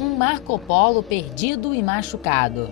Um Marco Polo perdido e machucado.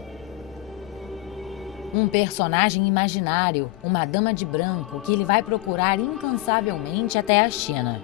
Um personagem imaginário, uma dama de branco que ele vai procurar incansavelmente até a China.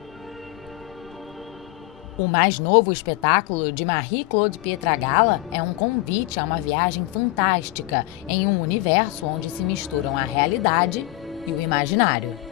O mais novo espetáculo de Marie-Claude Pietragala é um convite a uma viagem fantástica em um universo onde se misturam a realidade e o imaginário.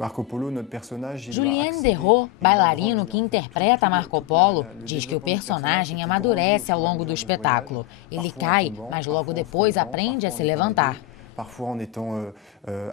Marco Polo, notre personnage, Julien Derrault, bailarino que interpreta Marco Polo, diz que o personagem amadurece ao longo do espetáculo. Ele cai, mas logo depois aprende a se levantar. Euh, euh,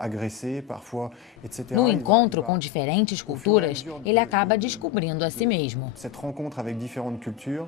no encontro com diferentes culturas, ele acaba descobrindo a si mesmo. Cette rencontre avec différentes cultures,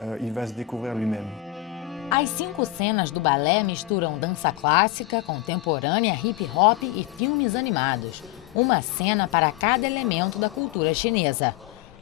euh, il va se découvrir lui-même. As cinco cenas do balé misturam dança clássica, contemporânea, hip hop e filmes animados. Uma cena para cada elemento da cultura chinesa: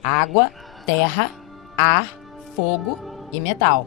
água, terra, ar, fogo e metal.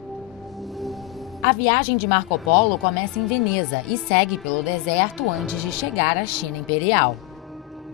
A viagem de Marco Polo começa em Veneza e segue pelo deserto antes de chegar à China Imperial.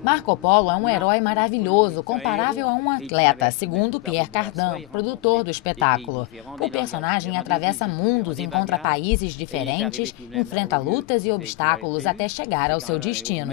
Marco Polo é um herói maravilhoso, comparável a um atleta, segundo Pierre Cardin, produtor do espetáculo. O personagem atravessa mundos, encontra países diferentes, enfrenta lutas e obstáculos até chegar ao seu destino.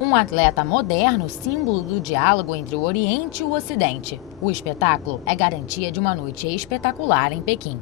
Um atleta moderno, símbolo do diálogo entre o Oriente e o Ocidente. O espetáculo é garantia de uma noite espetacular em Pequim.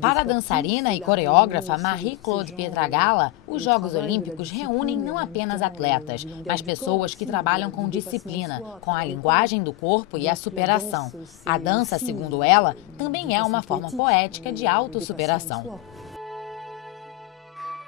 Para a dançarina e coreógrafa Marie-Claude Pietragala, os Jogos Olímpicos reúnem não apenas atletas, mas pessoas que trabalham com disciplina, com a linguagem do corpo e a superação. A dança, segundo ela, também é uma forma poética de autossuperação.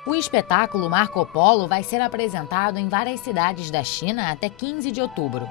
O espetáculo Marco Polo vai ser apresentado em várias cidades da China até 15 de outubro.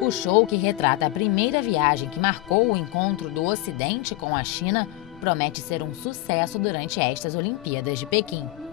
O show, que retrata a primeira viagem que marcou o encontro do Ocidente com a China, promete ser um sucesso durante estas Olimpíadas de Pequim.